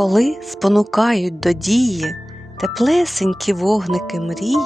Коли спонукають до дії теплесенькі вогники мрій,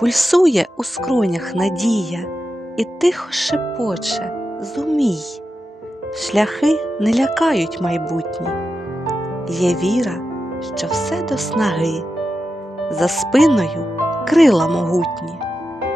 пульсує у скронях надія і тихо шепоче зумій. Шляхи не лякають майбутні, є віра, що все до снаги, за спиною крила могутні,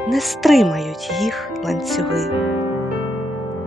не стримають їх ланцюги.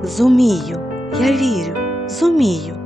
Зумію, я вірю, зумію,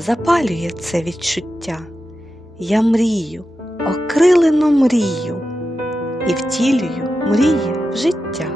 запалює це відчуття. Я мрію, окрилено мрію і втілюю мрії в життя.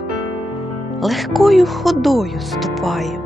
Легкою ходою ступаю,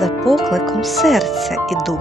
за покликом серця іду.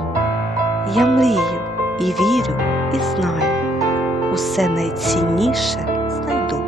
Я мрію і вірю, і знаю, усе найцінніше знайду.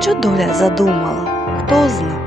Що доля задумала, хто зна,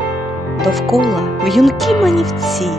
довкола в'юнкі манівці,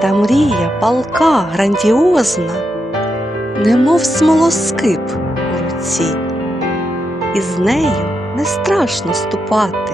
та мрія палка грандіозна, немов смолоскип у руці, і з нею не страшно ступати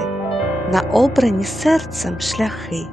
на обрані серцем шляхи,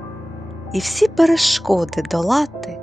і всі перешкоди долати,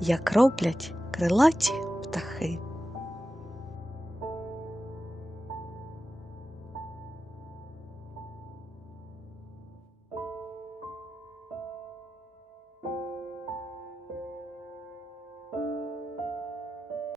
як роблять крилаті птахи.